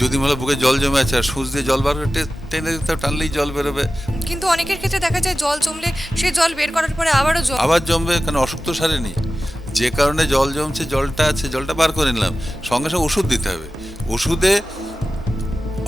যদি মনে বুকে জল জমে আছে আর সুচ দিয়ে জল বার করে টেনে দিতে টানলেই জল বেরোবে। কিন্তু অনেকের ক্ষেত্রে দেখা যায় জল জমলে সে জল বের করার পরে আবারও জল আবার জমবে কেন অসুখ তো সারেনি। যে কারণে জল জমছে জলটা আছে জলটা বার করে নিলাম। সঙ্গে সঙ্গে ওষুধ দিতে হবে। ওষুধে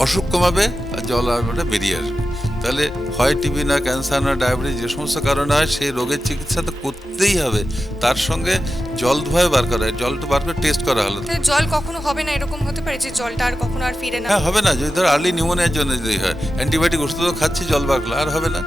অসুখ কমাবে আর জল আর ওটা বেরিয়ে আসবে। তাহলে হয় টিবি না ক্যান্সার না ডায়াবেটিস যে সমস্ত কারণে হয় সেই রোগের চিকিৎসা তো করতেই হবে। তার সঙ্গে জল ধোয়া বার করা হয়। জলটা বার করে টেস্ট করা হলো। জল কখনো হবে না এরকম হতে পারে যে জলটা আর কখনো আর ফিরে না। হ্যাঁ হবে না যদি ধর আর্লি নিউমোনিয়ার জন্য যদি হয় অ্যান্টিবায়োটিক ওষুধ তো খাচ্ছি জল বার করলে আর হবে না।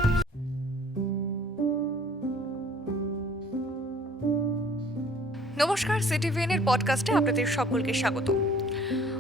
নমস্কার সিটিভিএনের পডকাস্টে আপনাদের সকলকে স্বাগত।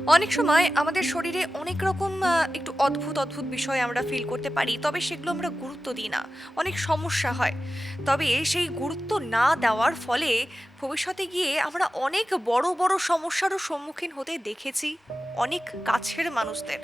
অনেক সময় আমাদের শরীরে অনেক রকম একটু অদ্ভুত অদ্ভুত বিষয় আমরা ফিল করতে পারি, তবে সেগুলো আমরা গুরুত্ব দিই না। অনেক সমস্যা হয়। তবে সেই গুরুত্ব না দেওয়ার ফলে ভবিষ্যতে গিয়ে আমরা অনেক বড় বড় সমস্যারও সম্মুখীন হতে দেখেছি অনেক কাছের মানুষদের।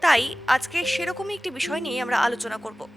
তাই আজকে সেরকমই একটি বিষয় নিয়ে আমরা আলোচনা করব।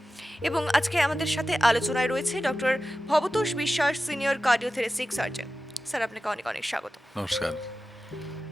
এবং আজকে আমাদের সাথে আলোচনায় রয়েছে ডক্টর ভবতোষ বিশ্বাস সিনিয়র কার্ডিওথেরাসিক সার্জন স্যার, আপনাকে অনেক অনেক স্বাগত। নমস্কার।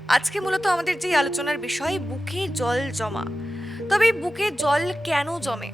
আজকে মূলত আমাদের যে আলোচনার বিষয় বুকে জল জমা। তবে এই বুকে জল কেন জমে?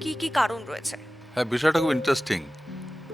কি কি কারণ রয়েছে? হ্যাঁ বিষয়টা খুব ইন্টারেস্টিং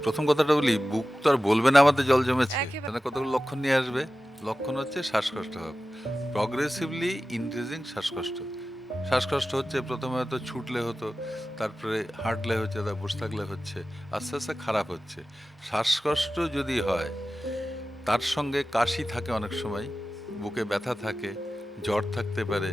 প্রথম কথাটা বলি বুক তো আর বলবে না আমাদের জল জমেছে। তাহলে কতগুলো লক্ষণ নিয়ে আসবে? লক্ষণ হচ্ছে শ্বাসকষ্ট হবে। প্রগ্রেসিভলি ইনক্রিজিং শ্বাসকষ্ট। শ্বাসকষ্ট হচ্ছে প্রথমে হয়তো ছুটলে হতো তারপরে হাঁটলে হচ্ছে তারপর বসে থাকলে হচ্ছে আস্তে আস্তে খারাপ হচ্ছে। শ্বাসকষ্ট যদি হয় তার সঙ্গে কাশি থাকে অনেক সময়। বুকে ব্যথা থাকে, জ্বর থাকতে পারে,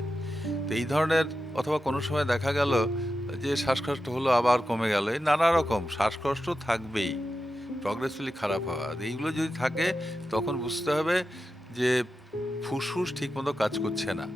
তো এই ধরনের অথবা কোনো সময় দেখা গেল যে শ্বাসকষ্ট হলো আবার কমে গেল, এই নানা রকম শ্বাসকষ্ট থাকবেই প্রগ্রেসিভলি খারাপ হওয়া। এইগুলো যদি থাকে, তখন বুঝতে হবে যে ফুসফুস ঠিকমতো কাজ করছে না।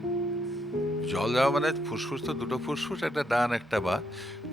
জল দেওয়া মানে ফুসফুস তো দুটো ফুসফুস, একটা ডান, একটা বা।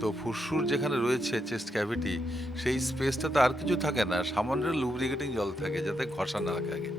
তো ফুসফুস যেখানে রয়েছে, চেস্ট ক্যাভিটি, সেই স্পেসটা তো আর কিছু থাকে না। সামান্য লুব্রিকেটিং জল থাকে যাতে ঘষা না থাকে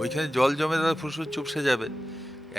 ওইখানে জল জমে তাহলে ফুসফুস চুপসে যাবে।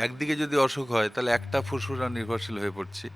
একদিকে যদি অসুখ হয়, তাহলে একটা ফুসফুস আর নির্ভরশীল হয়ে পড়ছি।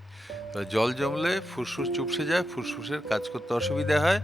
তো জল জমলে ফুসফুস চুপসে যায়, ফুসফুসের কাজ করতে অসুবিধা হয়।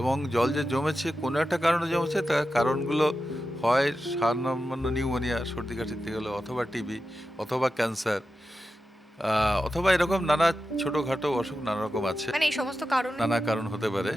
এবং জল যে জমেছে, কোনো একটা কারণে জমেছে, তার কারণগুলো হয় সামান্য নিউমোনিয়া সর্দি কাশিতে গেলে অথবা টিবি অথবা ক্যান্সার অথবা এরকম নানা ছোটোখাটো অসুখ নানা রকম আছে। মানে এই সমস্ত কারণ নানা কারণ হতে পারে।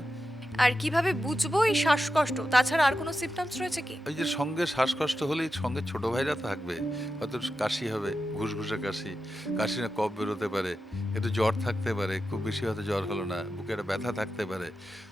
আর কীভাবে বুঝব এই শ্বাসকষ্ট? তাছাড়া আর কোনো সিমটমস রয়েছে কি? ওই যে সঙ্গে শ্বাসকষ্ট হলেই সঙ্গে ছোট ভাইরা থাকবে। হয়তো কাশি হবে, ঘুষঘুষে কাশি। কাশি না কফ বেরোতে পারে, একটু জ্বর থাকতে পারে, খুব বেশি হয়তো জ্বর হলো না, বুকে একটা ব্যথা থাকতে পারে।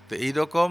তো এই রকম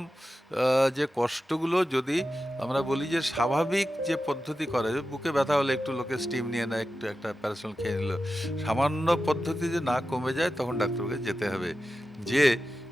যে কষ্টগুলো যদি আমরা বলি যে স্বাভাবিক যে পদ্ধতি করে, বুকে ব্যথা হলে একটু লোকে স্টিম নিয়ে নেয়, একটু একটা প্যারাসল খেয়ে নিল। সামান্য পদ্ধতি যে না কমে যায়, তখন ডাক্তারকে যেতে হবে। যে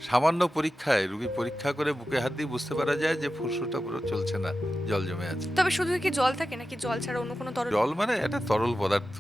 সামান্য পরীক্ষায় রুগী পরীক্ষা করে বুকে হাত দিয়ে বুঝতে পারা যায় যে ফুসফুসটা পুরো চলছে না জল জমে আছে। তবে শুধু কি জল থাকে নাকি জল ছাড়া অন্য কোনো তরল? জল মানে এটা তরল পদার্থ।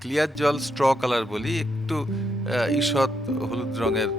ক্লিয়ার জল স্ট্র কালার বলি একটু ঈষৎ হলুদ রঙের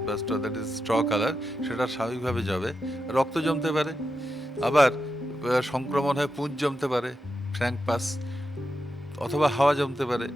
দ্যাট ইজ স্ট্র কালার সেটা স্বাভাবিকভাবে জমে। রক্ত জমতে পারে আবার সংক্রমণ হয় পুঁজ জমতে পারে ফ্র্যাঙ্ক পাস অথবা হাওয়া জমতে পারে।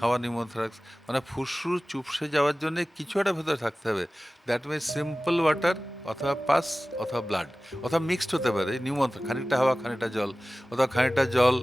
হাওয়া নিউমোথ্রাক্স মানে ফুসফুস চুপসে যাওয়ার জন্য কিছু একটা ভেতরে থাকতে হবে। দ্যাট মিনস সিম্পল ওয়াটার অথবা পাস অথবা ব্লাড অথবা মিক্সড হতে পারে। নিউমোথ্রাক্স খানিকটা হাওয়া খানিকটা জল অথবা খানিকটা জল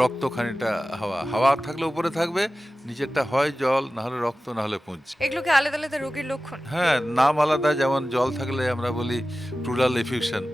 রক্ত খানিকটা হাওয়া। হাওয়া থাকলে উপরে থাকবে নিচেরটা হয় জল না হলে রক্ত না হলে পুঁজ এগুলোকে আলাদা আলাদা রোগের লক্ষণ? হ্যাঁ নাম আলাদা যেমন জল থাকলে আমরা বলি প্লুরাল এফিউশন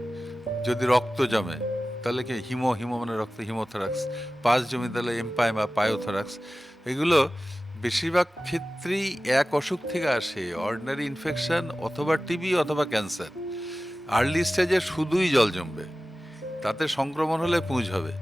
যদি রক্ত জমে তাহলে কি হিমো হিমো মানে রক্ত, হিমোথোরাক্স, পাঁচ জমি তাহলে এমপাইমা পায়োথোরাক্স, এগুলো বেশিরভাগ ক্ষেত্রেই এক অসুখ থেকে আসে অর্ডিনারি ইনফেকশান অথবা টিবি অথবা ক্যান্সার আর্লি স্টেজে শুধুই জল জমবে, তাতে সংক্রমণ হলে পুঁজ হবে,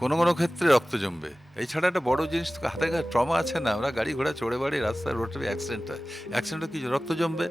কোনো কোনো ক্ষেত্রে রক্ত জমবে। এছাড়া একটা বড় জিনিস তো হাতে ঘাট ট্রমা আছে না? আমরা গাড়ি ঘোড়া চড়ে বাড়ি রাস্তায় রোডে অ্যাক্সিডেন্ট হয়। অ্যাক্সিডেন্টে কি রক্ত জমবে?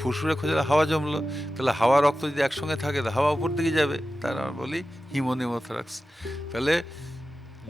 ফুসফুরে খোঁজলে হাওয়া জমলো। তাহলে হাওয়া রক্ত যদি একসঙ্গে থাকে তাহলে হাওয়া উপর দিকে যাবে। তার আমরা বলি হিমোনিমোথরাক্স। তাহলে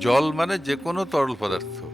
জল মানে যে কোনো তরল পদার্থ।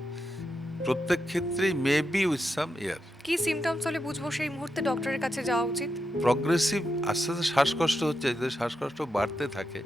প্রত্যেক ক্ষেত্রেই may be with some air কি সিমটমস হলে বুঝব সেই মুহূর্তে ডক্টরের কাছে যাওয়া উচিত? প্রগ্রেসিভ আস্তে আস্তে শ্বাসকষ্ট হচ্ছে। যদি শ্বাসকষ্ট বাড়তে থাকে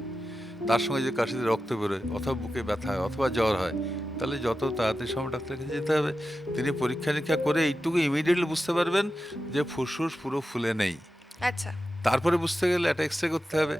তার সঙ্গে যে কাশিতে রক্ত বেরোয় অথবা বুকে ব্যথা হয় অথবা জ্বর হয় তাহলে যত তাড়াতাড়ি সময় ডাক্তারের কাছে যেতে হবে। তিনি পরীক্ষা নিরীক্ষা করে এইটুকু ইমিডিয়েটলি বুঝতে পারবেন যে ফুসফুস পুরো ফুলে নেই। আচ্ছা। তারপরে বুঝতে গেলে একটা এক্স রে করতে হবে।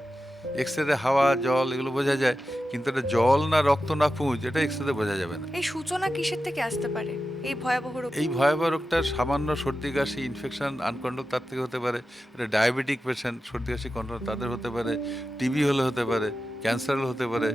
এক্স রে হাওয়া জল এগুলো বোঝা যায় কিন্তু এটা জল না রক্ত না পুঁজ এটা এক্স রে বোঝা যাবে না। এই সূচনা কিসের থেকে আসতে পারে? এই ভয়াবহ রোগ? এই ভয়াবহ রোগটা সামান্য সর্দি কাশি ইনফেকশন আনকন্ট্রোল তার থেকে হতে পারে এটা ডায়াবেটিক পেশেন্ট সর্দি কাশি কন্ট্রোল তাদের হতে পারে টিবি হলে হতে পারে ক্যান্সার হলে হতে পারে।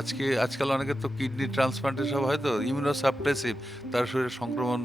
আজকে আজকাল অনেকের তো কিডনি ট্রান্সপ্লান্টের সব হয় তো ইমিউনো সাপ্রেসিভ তার শরীরে সংক্রমণ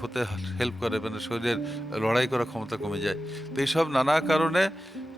হতে হেল্প করে মানে শরীরের লড়াই করার ক্ষমতা কমে যায়। তো এইসব নানা কারণে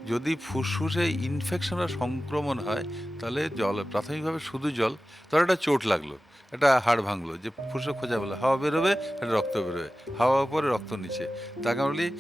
যদি ফুসফুসে ইনফেকশন আর সংক্রমণ হয় তাহলে জল প্রাথমিকভাবে শুধু জল তার একটা চোট লাগল একটা হাড় ভাঙলো যে ফুসে খোঁজা বলে হাওয়া বেরোবে একটা রক্ত বেরোবে হাওয়া উপরে রক্ত নিচে। তাকে বলি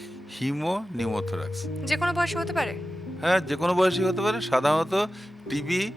হিমো নিউমোথোরাক্স। যে কোনো বয়সে হতে পারে? হ্যাঁ যে কোনো বয়সী হতে পারে। সাধারণত টিবি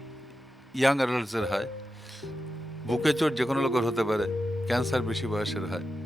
ইয়াং অ্যাডাল্টসের হয়। বুকে চোট যে কোনো লোকের হতে পারে। ক্যান্সার বেশি বয়সের হয়।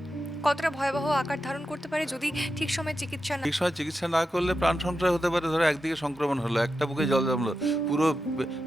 কতটা ভয়াবহ আকার ধারণ করতে পারে যদি ঠিক সময় চিকিৎসা না ঠিক সময় চিকিৎসা না করলে প্রাণ সংশয় হতে পারে। ধরো একদিকে সংক্রমণ হলো, একটা বুকে জল জমলো, পুরো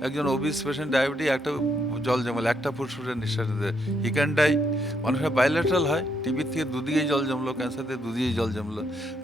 একজন ওবিস পেশেন্ট ডায়াবেটিস একটা জল জমলো, একটা ফুসফুসে নিঃশ্বাস হি ক্যান ডাই মানুষের বাইলেটারাল হয় টিবির থেকে দুদিকেই জল জমলো ক্যান্সার থেকে দুদিকেই জল জমলো।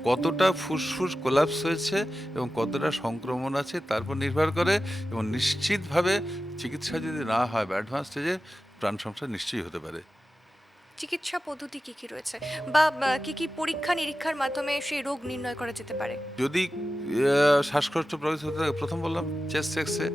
কতটা ফুসফুস কোলাপস হয়েছে এবং কতটা সংক্রমণ আছে তার উপর নির্ভর করে এবং নিশ্চিতভাবে চিকিৎসা যদি না হয় অ্যাডভান্স স্টেজে প্রাণ সংশয় নিশ্চয়ই হতে পারে। চিকিৎসা পদ্ধতি কি কি রয়েছে? বা কি কি পরীক্ষা নিরীক্ষার মাধ্যমে সেই রোগ নির্ণয় করা যেতে পারে? যদি শ্বাসকষ্ট প্রবেশ হতে থাকে প্রথম বললাম চেস্ট এক্সে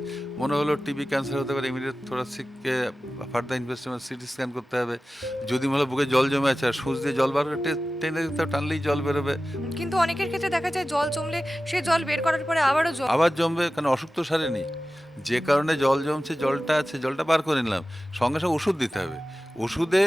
মনে হলো টিবি ক্যান্সার হতে পারে ইমিডিয়েট থোরাসিককে ফার্দার ইনভেস্টমেন্ট সিটি স্ক্যান করতে হবে। যদি মনে হয় বুকে জল জমে আছে আর সুচ দিয়ে জল বার টেনে দিতে হবে, টানলেই জল বেরোবে। কিন্তু অনেকের ক্ষেত্রে দেখা যায় জল জমলে সে জল বের করার পরে আবারও জল আবার জমবে কারণ অসুখ তো সারেনি। যে কারণে জল জমছে জলটা আছে জলটা বার করে নিলাম। সঙ্গে সঙ্গে ওষুধ দিতে হবে। ওষুধে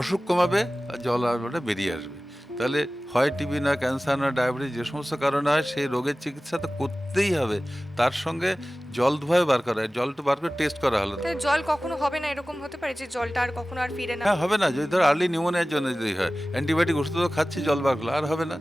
অসুখ কমাবে আর জল আর ওটা বেরিয়ে আসবে। তাহলে হয় টিবি না ক্যান্সার না ডায়াবেটিস যে সমস্ত কারণে হয় সেই রোগের চিকিৎসা তো করতেই হবে। তার সঙ্গে জল ধোয়ায় বার করা হয় তো বার করে টেস্ট করা হলো। জল কখনো হবে না এরকম হতে পারে যে জলটা আর কখনো আর ফিরে না? হ্যাঁ হবে না। যদি ধর আর্লি নিউমোনিয়ার জন্য যদি হয় অ্যান্টিবায়োটিক ওষুধ তো খাচ্ছি জল বার করল আর হবে না।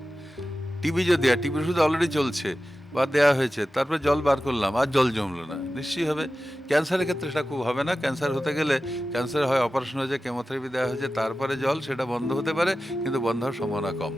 টিবি যে দেওয়া টিভি শুধু অলরেডি চলছে বা দেওয়া হয়েছে, তারপরে জল বার করলাম, আর জল জমলো না। নিশ্চয়ই হবে। ক্যান্সারের ক্ষেত্রে সেটা খুব হবে না। ক্যান্সার হতে গেলে ক্যান্সার হয় অপারেশন হয়েছে কেমোথেরাপি দেওয়া হয়েছে, তারপরে জল, সেটা বন্ধ হতে পারে, কিন্তু বন্ধ হওয়ার সম্ভাবনা কম।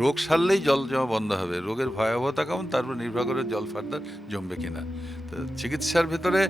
রোগ সারলেই জল জমা বন্ধ হবে। রোগের ভয়াবহতা কেমন? তারপর নির্ভর করে জল ফার্দার জমবে কিনা। তো চিকিৎসার ভেতরে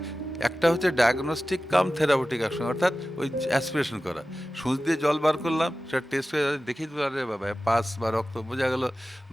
একটা হচ্ছে ডায়াগনস্টিক কাম থেরাপিউটিক অ্যাকশন অর্থাৎ ওই অ্যাসপিরেশন করা। সুচ দিয়ে জল বার করলাম, সেটা টেস্ট করে দেখি আরে বাবা পাস বা রক্ত বোঝা গেল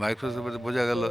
মাইক্রোস্কোপে বোঝা গেল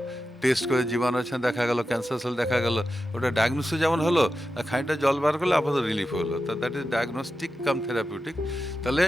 টেস্ট করে জীবাণু আছে দেখা গেল ক্যান্সার সেল দেখা গেল, ওটা ডায়াগনোসিস যেমন হলো খানিকটা জল বার করলে আপাতত রিলিফ হলো। তা that is diagnostic cum therapeutic তাহলে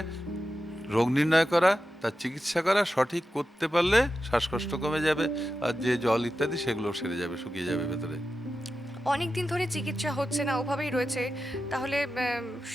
রোগ নির্ণয় করা তার চিকিৎসা করা সঠিক করতে পারলে শ্বাসকষ্ট কমে যাবে আর যে জল ইত্যাদি সেগুলো সেরে যাবে শুকিয়ে যাবে ভেতরে। অনেক দিন ধরে চিকিৎসা হচ্ছে না ওভাবেই রয়েছে। তাহলে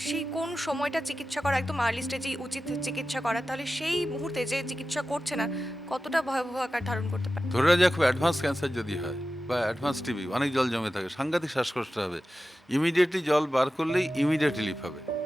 সেই কোন সময়টা চিকিৎসা করা একদম আর্লি স্টেজেই উচিত চিকিৎসা করা? তাহলে সেই মুহূর্তে যে চিকিৎসা করছে না কতটা ভয়াবহ আকার ধারণ করতে পারে? ধরে রাখা খুব অ্যাডভান্স ক্যান্সার যদি হয় বা অ্যাডভান্স টিবি অনেক জল জমে থাকে সাংঘাতিক শ্বাসকষ্ট হবে। ইমিডিয়েটলি জল বার করলেই ইমিডিয়েট রিলিফ হবে।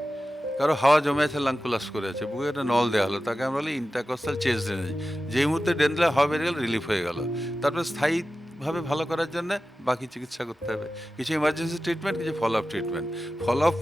কারও হাওয়া জমে আছে লাং কোলাস করে আছে বুকে একটা নল দেওয়া হলো তাকে আমরা বলি ইন্টারকস্টাল চেস ড্রেনেজ যেই মুহূর্তে ড্রেন দিলে হাওয়া বেরিয়ে গেল রিলিফ হয়ে গেল। তারপরে স্থায়ীভাবে ভালো করার জন্য বাকি চিকিৎসা করতে হবে। কিছু ইমার্জেন্সি ট্রিটমেন্ট কিছু follow up treatment follow up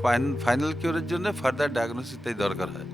final কিওরের জন্য ফার্দার ডায়াগনোসিস তাই দরকার হয়।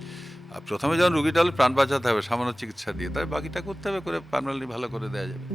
আর প্রথমে যখন রুগীটা হলে প্রাণ বাঁচাতে হবে সামান্য চিকিৎসা দিয়ে। তাই বাকিটা করতে হবে করে পার্মানেন্টলি ভালো করে দেওয়া যাবে।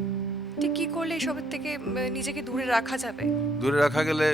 কি করলে এসবের থেকে নিজেকে দূরে রাখা যাবে? দূরে রাখা গেলে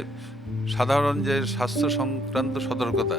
সাধারণ যে স্বাস্থ্য সংক্রান্ত সতর্কতা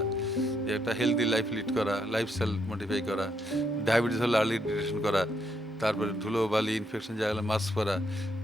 যে একটা হেলদি লাইফ লিড করা লাইফস্টাইল মডিফাই করা ডায়াবেটিস হলে আর্লি ডিটেকশন করা, তারপরে ধুলো, বালি ইনফেকশন জায়গায় মাস্ক পরা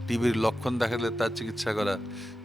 টিবির লক্ষণ দেখালে তার চিকিৎসা করা।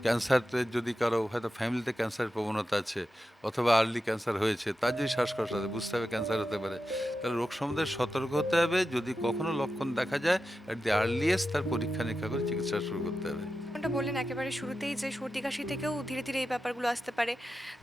ক্যান্সারের যদি কারও হয়তো ফ্যামিলিতে ক্যান্সারের প্রবণতা আছে অথবা আর্লি ক্যান্সার হয়েছে, তার যদি শ্বাসকষ্ট আছে, বুঝতে হবে ক্যান্সার হতে পারে। তাহলে রোগ সম্বন্ধে সতর্ক হতে হবে। যদি কখনো লক্ষণ দেখা যায় অ্যাট দি আর্লিয়েস্ট তার পরীক্ষা নিরীক্ষা করে চিকিৎসা শুরু করতে হবে। বললেন, একেবারে শুরুতেই যে সর্দি কাশি থেকেও ধীরে ধীরে এই ব্যাপারগুলো আসতে পারে।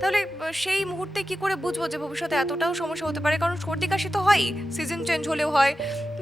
তাহলে সেই মুহূর্তে কি করে বুঝব যে ভবিষ্যতে এতটাও সমস্যা হতে পারে? কারণ সর্দি কাশি তো হয়ই সিজন চেঞ্জ হলেও হয়,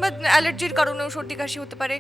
বা অ্যালার্জির কারণেও সর্দি কাশি হতে পারে।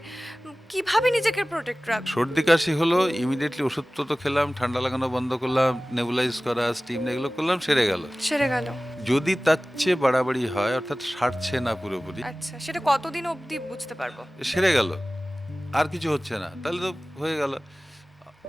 কীভাবে নিজেকে প্রোটেক্ট রাখব সর্দি কাশি হলো ইমিডিয়েটলি ওষুধ তো খেলাম ঠান্ডা লাগানো বন্ধ করলাম নেবুলাইজ করা স্টিম এগুলো করলাম সেরে গেল। সেরে গেল। যদি তার চেয়ে বাড়াবাড়ি হয় অর্থাৎ সারছে না পুরোপুরি আচ্ছা সেটা কতদিন অবধি বুঝতে পারব? সেরে গেল। আর কিছু হচ্ছে না তাহলে তো হয়ে গেল।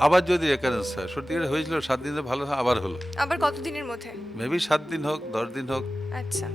আবার যদি রেকারেন্স হয় সর্দি কাশি হয়েছিল সাত দিনে ভালো আবার হলো। আবার কতদিনের মধ্যে? মেবি সাত দিন হোক দশ দিন হোক। আচ্ছা।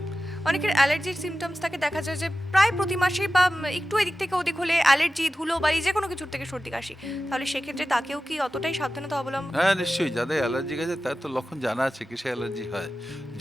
অনেকের অ্যালার্জির সিমটমস থাকে, দেখা যায় যে প্রায় প্রতি মাসে বা একটু এদিক থেকে ওদিক হলে অ্যালার্জি ধুলো বাড়ি যে কোনো কিছুর থেকে সর্দি কাশি, তাহলে সেক্ষেত্রে তাকেও কি অতটাই সাবধানতা অবলম্বন হ্যাঁ নিশ্চয়ই, যাদের অ্যালার্জি আছে তার তো লক্ষণ জানা আছে কিসে অ্যালার্জি হয়।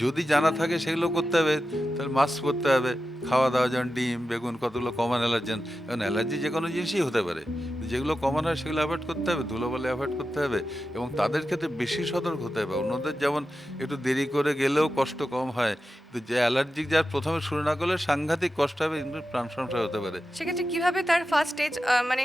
যদি জানা থাকে সেগুলো করতে হবে, তাহলে মাস্ক করতে হবে। খাওয়া দাওয়া যেমন ডিম বেগুন কতগুলো কমন অ্যালার্জেন এখন অ্যালার্জি যে কোনো জিনিসই হতে পারে। যেগুলো কমন হয় সেগুলো অ্যাভয়েড করতে হবে ধুলোবালি অ্যাভয়েড করতে হবে এবং তাদের ক্ষেত্রে বেশি সতর্ক হতে হবে। অন্যদের যেমন একটু দেরি করে গেলেও কষ্ট কম হয় কিন্তু যে অ্যালার্জিক যার প্রথমে শুরু না করলে সাংঘাতিক কষ্ট হবে কিন্তু প্রাণ সংশয় হতে পারে। সেক্ষেত্রে কীভাবে তার ফার্স্ট স্টেজ মানে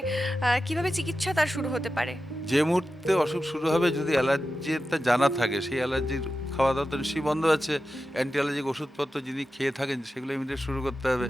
কীভাবে চিকিৎসা তার শুরু হতে পারে? যে মুহূর্তে অসুখ শুরু হবে যদি অ্যালার্জিটা জানা থাকে সেই অ্যালার্জির খাওয়া দাওয়া তো নিশ্চয়ই বন্ধ আছে। অ্যান্টি অ্যালার্জিক ওষুধপত্র যিনি খেয়ে থাকেন, সেগুলো ইমিডিয়েট শুরু করতে হবে।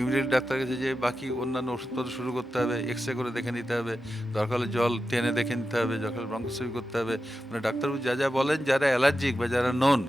ইমিডিয়েট ডাক্তার কাছে যে বাকি অন্যান্য ওষুধপত্র শুরু করতে হবে এক্স রে করে দেখে নিতে হবে, দরকার হলে জল টেনে দেখে নিতে হবে, দরকার ব্রঙ্কোস্কোপি করতে হবে। মানে ডাক্তারবাবু যা যা বলেন, যারা অ্যালার্জিক বা যারা নন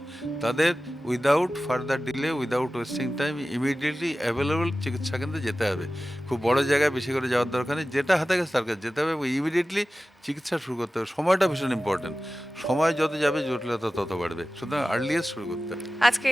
তাদের without further delay without wasting time immediately available চিকিৎসা কেন্দ্রে যেতে হবে। খুব বড় জায়গায় বেশি করে যাওয়ার দরকার নেই, যেটা হাতে গেছে তার কাছে যেতে হবে ইমিডিয়েটলি চিকিৎসা শুরু করতে হবে। সময়টা ভীষণ ইম্পর্টেন্ট সময় যত যাবে, জটিলতা তত বাড়বে। সুতরাং আর্লিয়েস্ট শুরু করতে আজকে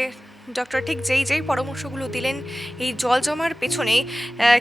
ডক্টর ঠিক যেই যেই পরামর্শগুলো দিলেন, এই জল জমার পেছনে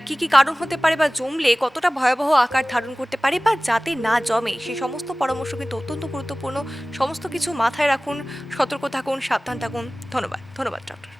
কি কি কারণ হতে পারে বা জমলে কতটা ভয়াবহ আকার ধারণ করতে পারে বা যাতে না জমে, সেই সমস্ত পরামর্শ কিন্তু অত্যন্ত গুরুত্বপূর্ণ। সমস্ত কিছু মাথায় রাখুন, সতর্ক থাকুন, সাবধান থাকুন। ধন্যবাদ ধন্যবাদ ডক্টর